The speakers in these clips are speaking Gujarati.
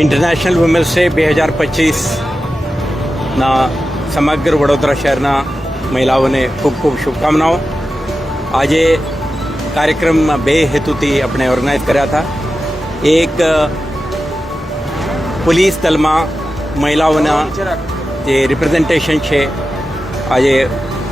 ઇન્ટરનેશનલ વુમેન્સ ડે બે હજાર પચીસના સમગ્ર વડોદરા શહેરના મહિલાઓને ખૂબ ખૂબ શુભકામનાઓ. આજે કાર્યક્રમમાં બે હેતુથી આપણે ઓર્ગેનાઇઝ કર્યા હતા. એક પોલીસ દલમાં મહિલાઓના જે રિપ્રેઝન્ટેશન છે, આજે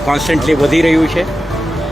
કોન્સ્ટન્ટલી વધી રહ્યું છે.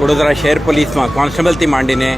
વડોદરા શહેર પોલીસમાં કોન્સ્ટેબલથી માંડીને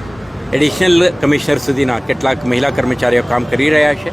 એડિશનલ કમિશનર સુધીના કેટલાક મહિલા કર્મચારીઓ કામ કરી રહ્યા છે.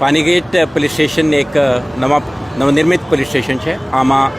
પાનીગેટ પોલીસ સ્ટેશન એક નવા, નવનિર્મિત પોલીસ સ્ટેશન છે. આમાં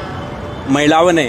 મહિલાઓને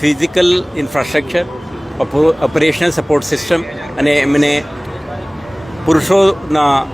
physical infrastructure operational support system અને એમને પુરુષોના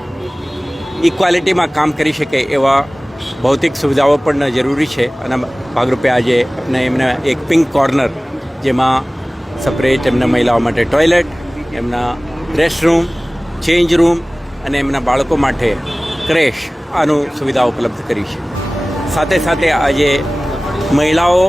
ઇક્વાલિટીમાં કામ કરી શકે એવા ભૌતિક સુવિધાઓ પણ જરૂરી છે. અને ભાગરૂપે આજે આપણે એમને એક પિંક કોર્નર જેમાં સપરેટ એમના મહિલાઓ માટે ટોયલેટ એમના રેસ્ટરૂમ ચેન્જ રૂમ અને એમના બાળકો માટે ક્રેશ આનું સુવિધા ઉપલબ્ધ કરી છે. સાથે સાથે આજે મહિલાઓ,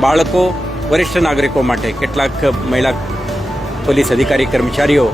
બાળકો, વરિષ્ઠ નાગરિકો માટે કેટલાક મહિલા પોલીસ અધિકારી કર્મચારીઓ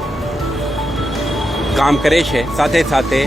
કામ કરે છે. સાથે સાથે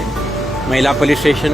મહિલા પોલીસ સ્ટેશન,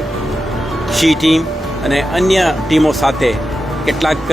સી ટીમ અને અન્ય ટીમો સાથે કેટલાક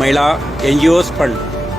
મહિલા એનજીઓઝ પણ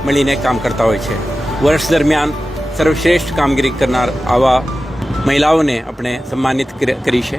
મળીને કામ કરતા હોય છે. વર્ષ દરમિયાન સર્વશ્રેષ્ઠ કામગીરી કરનાર આવા મહિલાઓને આપણે સન્માનિત કર- છે.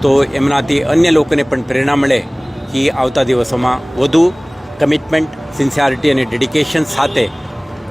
તો એમનાથી અન્ય લોકોને પણ પ્રેરણા મળે કે આવતા દિવસોમાં વધુ કમિટમેન્ટ સિન્સિયારિટી અને ડેડિકેશન સાથે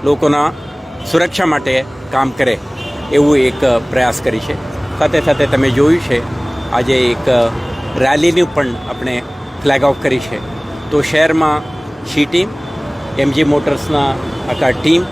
લોકોના સુરક્ષા માટે કામ કરે એવું એક પ્રયાસ કરી છે. સાથે સાથે તમે જોયું છે, આજે એક રેલીનું પણ આપણે ફ્લેગ ઓફ કરી છે. તો શહેરમાં શી ટીમ એમજી મોટર્સના આખા ટીમ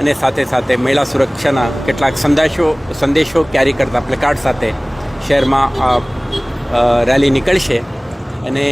અને સાથે સાથે મહિલા સુરક્ષાના કેટલાક સંદેશો સંદેશો કેરી કરતા પ્લેકાર્ડ સાથે શહેરમાં આ રેલી નીકળશે અને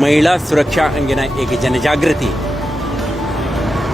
મહિલા સુરક્ષા અંગેના એક જનજાગૃતિ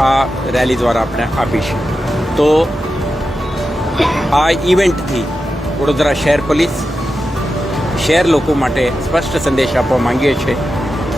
આ રેલી દ્વારા આપણે આપીશું. તો આ ઇવેન્ટથી વડોદરા શહેર પોલીસ શહેર લોકો માટે સ્પષ્ટ સંદેશ આપવા માંગીએ છીએ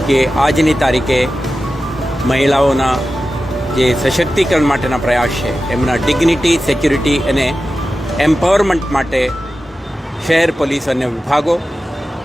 કે આજની તારીખે મહિલાઓના જે સશક્તિકરણ માટેના પ્રયાસ છે, એમના ડિગ્નિટી સિક્યુરિટી અને એમ્પાવરમેન્ટ માટે શહેર, પોલીસ અને વિભાગો,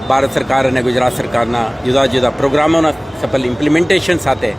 ભારત સરકાર અને ગુજરાત સરકારના જુદા જુદા પ્રોગ્રામોના સફળ ઇમ્પ્લિમેન્ટેશન સાથે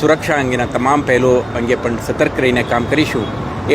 સુરક્ષા અંગેના તમામ પહેલો અંગે પણ સતર્ક રહીને કામ કરીશું,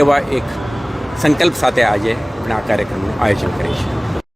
એવા એક સંકલ્પ સાથે આજે આપણે આ કાર્યક્રમનું આયોજન કરીશું.